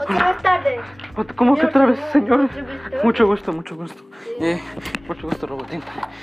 Otra vez tarde. Ot- ¿Cómo que otra vez, señor, mucho gusto. Mucho gusto, mucho gusto. Sí. Eh, mucho gusto, Robotín.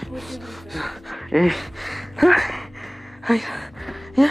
Mucho gusto. Eh, ay, ya.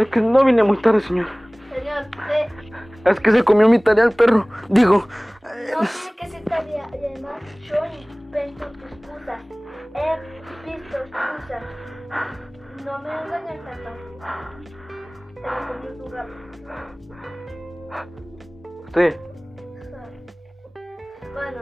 Es que no vine muy tarde, señor. Señor, usted Es que se comió mi tarea el perro. Digo, eh, no tiene que ser tarea. Y además, yo invento excusas. He visto excusas. No me engañes fácil. Se comió tu gato. Usted. Bueno,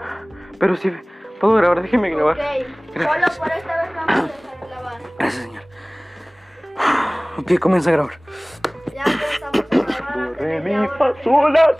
Pero sí, puedo grabar, déjeme grabar. ok. Solo por esta vez vamos a dejar de grabar. Gracias, señor. Ok, comienza a grabar. Ya empezamos a grabar media mi, si.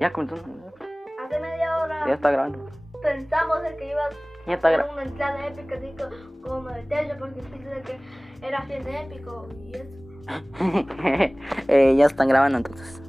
Ya comenzó. Hace media hora Ya está grabando. pensamos en que ibas Ya está grabando. una entrada épica así co- como de Tello porque dijiste que era bien épico y eso. Eh, ya están grabando entonces.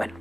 Bueno.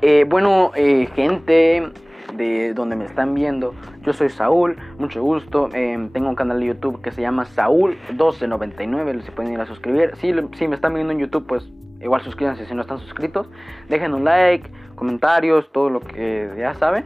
Eh, bueno, eh, gente de donde me están viendo, yo soy Saúl, mucho gusto. eh, tengo un canal de YouTube que se llama Saúl1299, se pueden ir a suscribir. Si, si me están viendo en YouTube, pues igual suscríbanse si no están suscritos. Dejen un like, comentarios, todo lo que ya saben.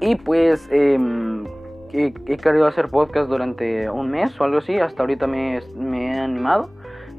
Y pues em, he, he querido hacer podcast durante un mes o algo así. Hasta ahorita me, me he animado.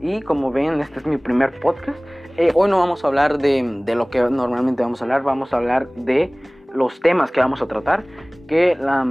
Y como ven, este es mi primer podcast. Eh, hoy no vamos a hablar de, de lo que normalmente vamos a hablar. Vamos a hablar de los temas que vamos a tratar. Que, la,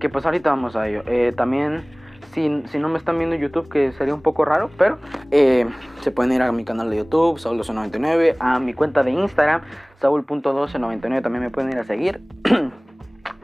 que pues ahorita vamos a ello. Eh, también, si, si no me están viendo en YouTube, que sería un poco raro. Pero eh, se pueden ir a mi canal de YouTube, Saúl1299. A mi cuenta de Instagram, Saúl.1299. También me pueden ir a seguir.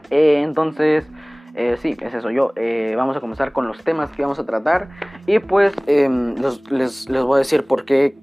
Entonces, eh, sí, es eso. Yo eh, vamos a comenzar con los temas que vamos a tratar. Y pues em, les, les voy a decir por qué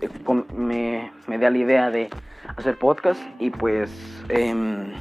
eh, me, me da la idea de hacer podcast. Y pues, em,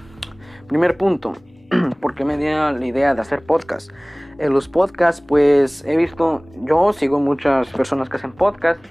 primer punto, ¿por qué me dio la idea de hacer podcast? En los podcasts, pues he visto, yo sigo muchas personas que hacen podcast.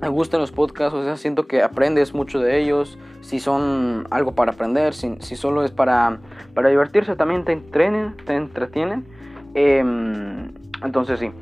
Me gustan los podcasts, o sea, siento que aprendes mucho de ellos. Si son algo para aprender, si, si solo es para, para divertirse, también te entrenen, te entretienen. Em, entonces sí.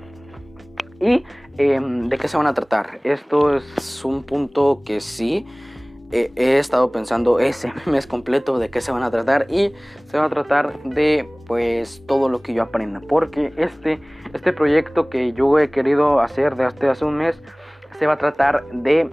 ¿Y em, de qué se van a tratar? Esto es un punto que sí he estado pensando ese mes completo de qué se van a tratar y se va a tratar de pues todo lo que yo aprenda porque este este proyecto que yo he querido hacer desde hace un mes se va a tratar de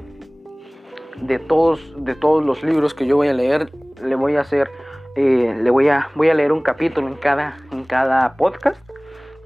de todos de todos los libros que yo voy a leer. Le voy a hacer eh, le voy a voy a leer un capítulo en cada en cada podcast.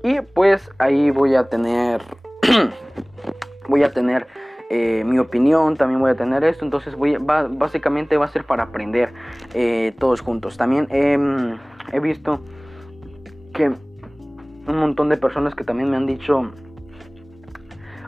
Y pues ahí voy a tener voy a tener eh, mi opinión, también voy a tener esto, entonces voy, básicamente va a ser para aprender eh, todos juntos. También em, he visto que un montón de personas que también me han dicho,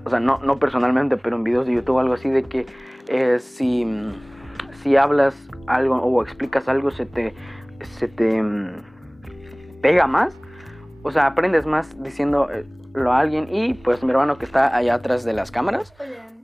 o sea, no, no personalmente, pero en videos de YouTube algo así, de que eh, si, si hablas algo o explicas algo, se te, se te mm, pega más, o sea, aprendes más diciéndolo a alguien y pues mi hermano que está allá atrás de las cámaras,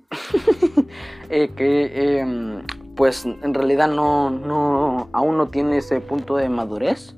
eh, que eh, pues en realidad no, no, aún no tiene ese punto de madurez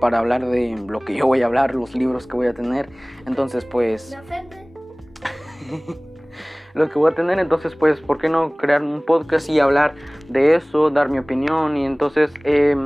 para hablar de lo que yo voy a hablar, los libros que voy a tener. Entonces pues. lo que voy a tener, entonces pues ¿por qué no crear un podcast y hablar de eso, dar mi opinión? Y entonces eh,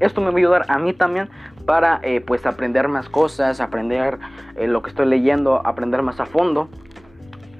esto me va a ayudar a mí también para eh, pues aprender más cosas, aprender eh, lo que estoy leyendo, aprender más a fondo.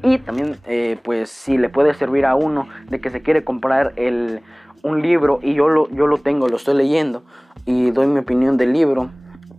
Y también, eh, pues, si le puede servir a uno de que se quiere comprar el, un libro y yo lo, yo lo tengo, lo estoy leyendo y doy mi opinión del libro,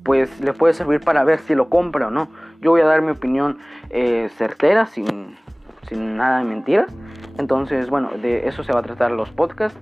pues le puede servir para ver si lo compra o no. Yo voy a dar mi opinión eh, certera, sin, sin nada de mentiras. Entonces, bueno, de eso se va a tratar los podcasts.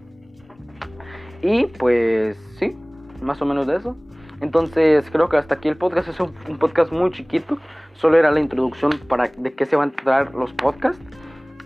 Y pues, sí, más o menos de eso. Entonces creo que hasta aquí el podcast es un, un podcast muy chiquito. Solo era la introducción para de qué se van a tratar los podcasts.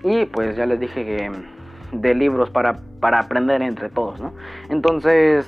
Y pues ya les dije que de libros para, para aprender entre todos, ¿no? Entonces,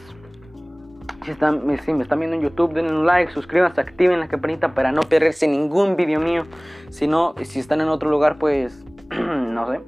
si, están, si me están viendo en YouTube, denle un like, suscríbanse, activen la campanita para no perderse ningún video mío. Si no, si están en otro lugar, pues no sé.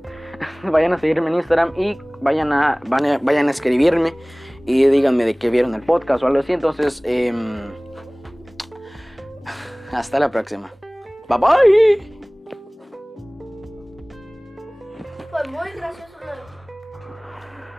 vayan a seguirme en Instagram y vayan a, vayan a escribirme y díganme de qué vieron el podcast o algo así. Entonces, em, hasta la próxima. Bye bye. Fue muy gracioso.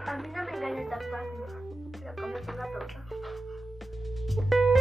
A mí no me engaña tan fácil. thank you